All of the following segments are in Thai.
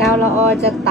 ดาวละออจะต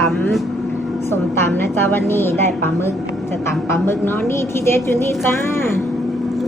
ำสมตำนะจ๊ะวันนี้ได้ปลาหมึก จะตำปลาหมึกเนาะนี่ที่เด็ดอยู่นี่จ้า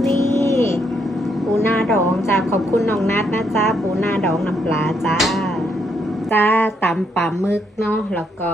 นี่ปูนาดองจ้าขอบคุณน้องนัดนะจ้าปูนาดองน้ำปลาจ้าจ้าตำปลาหมึกเนาะแล้วก็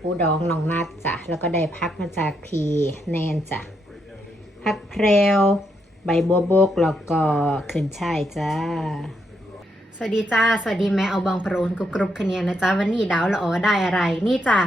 ปูดองน้องนัดจ้ะแล้วก็ได้พักมาจากพีแนนจ้ะพักแพรวใบบัวบกแล้วก็ขึ้นช่ายจ้า วัสดีจ้า สวัสดีแม่เอาบองพระโอนกรุบกรุบคะเนียนนะจ๊ะวันนี้ดาวละอ๋อได้อะไร นี่จ้ะ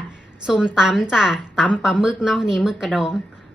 ส้มตำจ้ะตำปลาหมึกเนาะนี่หมึกกระดอง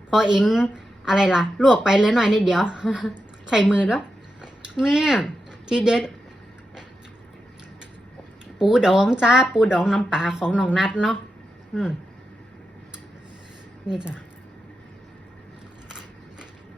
พอเองอะไรล่ะ ลวกไปเลยหน่อยนิดเดียว ใช้มือแล้วนี่ทีเด็ด ปูดองจ้า ปูดองน้ำปลาของน้องนัดเนาะอืมนี่จ้ะ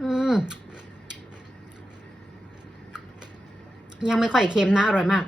อืม ยังไม่ค่อยเค็มนะ อร่อยมาก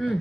อืม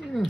อืม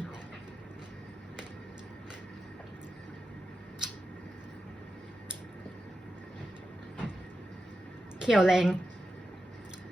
เขียวแรง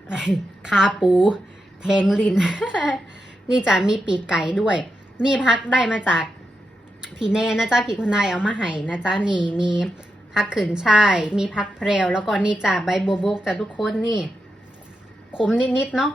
ไอ้คาปู แทงลิน นี่จะมีปีกไก่ด้วย นี่พักได้มาจากพี่แน่นะจ๊ะพี่คนนายเอามาให้นะจ๊ะนี่มี พักขืนช่ายมีพักแพรวแล้วก็นี่จ้ะใบบัวบกจ้ะทุกคนนี่ขมนิดๆเนาะ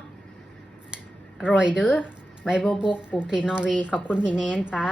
อร่อยเด้อใบบัวบกปลูกที่นอร์เวย์ขอบคุณพี่แนนจ้า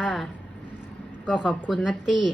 ก็ขอบคุณนัตตี้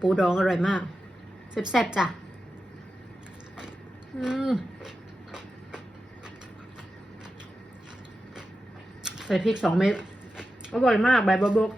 ปูดองอร่อยมากแซ่บๆจ้ะอืมใส่พริกสองเม็ดอร่อยมากใบบัวบก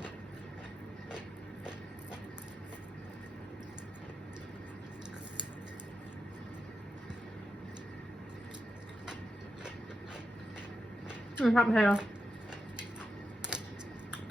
อืมครับแพล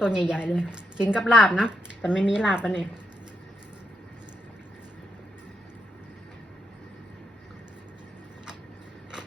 ตัวใหญ่ ๆ เลย กินกับลาบนะ แต่ไม่มีลาบปะเนี่ย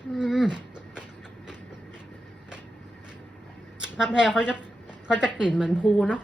อืมพับแพรเขาจะเขาจะกลิ่นเหมือนพูเนาะ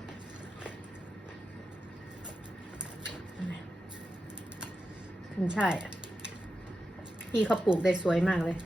ใช่พี่เขาปลูกได้สวยมากเลย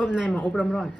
อบในหมออบร้อน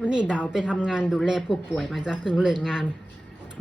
วันนี้ดาวไปทำงานดูแลผู้ป่วยมาจะพิ่งเลิกงาน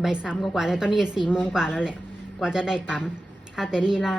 ใบซ้ำก็กว่าแต่ตอนนี้สี่โมงกว่าแล้วแหละ กว่าจะได้ตำค่าแต่ลีลา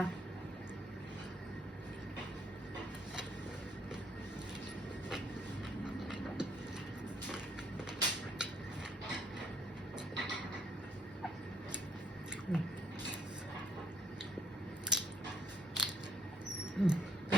เป็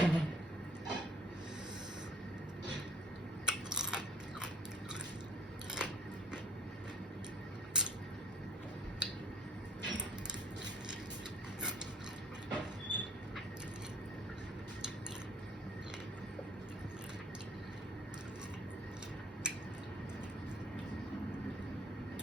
นไง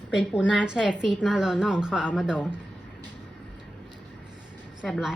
เป็นปูนาแช่ฟีดนะแล้วน้องเขาเอามาดองแซ่บไร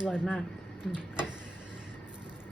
อร่อยมากอืม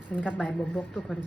เป็นกับใบบวบกทุกคน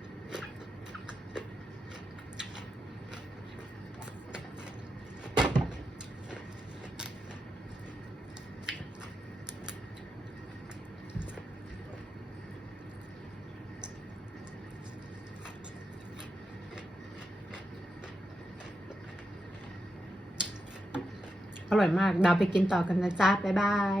อร่อยมาก เราไปกินต่อกันนะจ๊ะ บ๊ายบาย